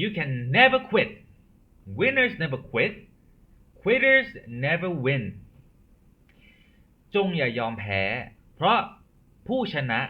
you can never quit winners never quit quitters never win จงอย่ายอมแพ้ เพราะผู้ชนะ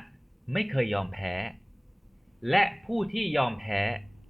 ไม่เคยยอมแพ้ และผู้ที่ยอมแพ้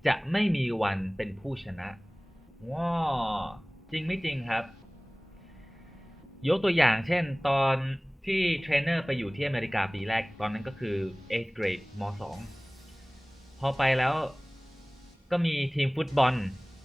จะไม่มีวันเป็นผู้ชนะว้าจริงไม่จริงครับ ยกตัวอย่างเช่นตอนที่เทรนเนอร์ไปอยู่ที่อเมริกาปีแรก ตอนนั้นก็คือ 8th grade ม 2 พอไปแล้ว ก็มีทีมฟุตบอล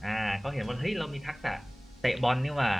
อ่าก็เห็นว่าเฮ้ยเรามีทักษะเตะบอลนี่ว่า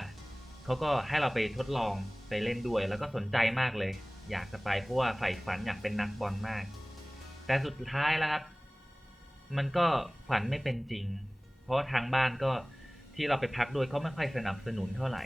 เขาก็ให้เราไปทดลองไปเล่นด้วย แล้วก็สนใจมากเลย อยากจะไปเพราะว่าใฝ่ฝันอยากเป็นนักบอลมาก แต่สุดท้ายแล้วครับ มันก็ฝันไม่เป็นจริง เพราะทางบ้านก็ที่เราไปพักด้วยเขาไม่ค่อยสนับสนุนเท่าไหร่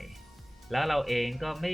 แล้วเราเองก็ไม่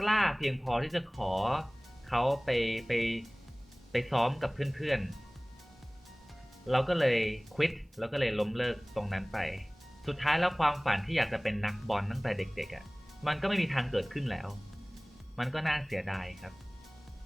กล้าเพียงพอที่จะขอเขาไปไปไปซ้อมกับเพื่อนๆ เราก็เลยควิดแล้วก็เลยล้มเลิกตรงนั้นไป สุดท้ายแล้วความฝันที่อยากจะเป็นนักบอลตั้งแต่เด็กๆอะ่ะมันก็ไม่มีทางเกิดขึ้นแล้ว มันก็น่าเสียดายครับ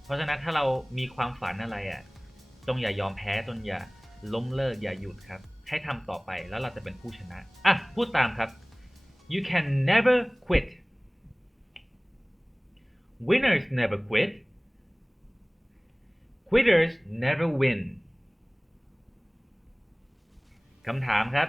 เพราะฉะนั้นถ้าเรามีความฝันอะไรอะ่ะจงอย่ายอมแพ้จนอย่าล้มเลิกอย่าหยุดครับ ให้ทำต่อไปแล้วเราจะเป็นผู้ชนะอะพูดตามครับ you can never quit winners never quit quitters never win คำถามครับ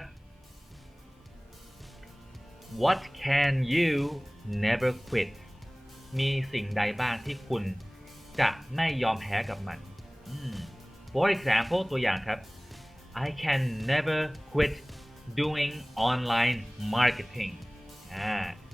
what can you never quit มีสิ่งใดบ้างที่คุณจะไม่ยอมแพ้กับมัน for example ตัวอย่างครับ I can never quit doing online marketing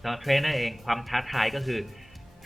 สำหรับเทรนเนอร์เองความท้าทายก็คือ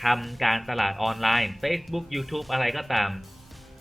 ทำการตลาดออนไลน์ Facebook YouTube อะไรก็ตาม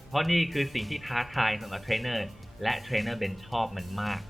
เพราะนี่คือสิ่งที่ท้าทายสำหรับเทรนเนอร์ และเทรนเนอร์เบนชอบมันมาก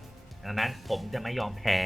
ดังนั้นผมจะไม่ยอมแพ้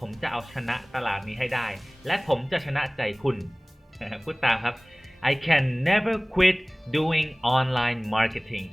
ผมจะเอาชนะตลาดนี้ให้ได้ และผมจะชนะใจคุณ พูดตามครับ I can never quit doing online marketing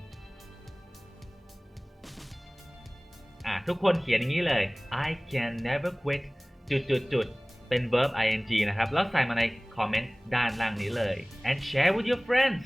อะทุกคนเขียนอย่างนี้เลย I can never quit จุดจุดจุดเป็น verb ing นะครับ แล้วใส่มาในคอมเมนต์ด้านล่างนี้เลย and share with your friends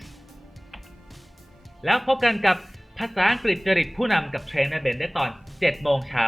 แล้วพบกันกับ ภาษาอังกฤษจริตผู้นำกับเทรนเนอร์เบนได้ตอน 7 โมงเช้า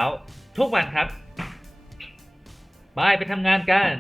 ทุกวันครับ บายไปทำงานกัน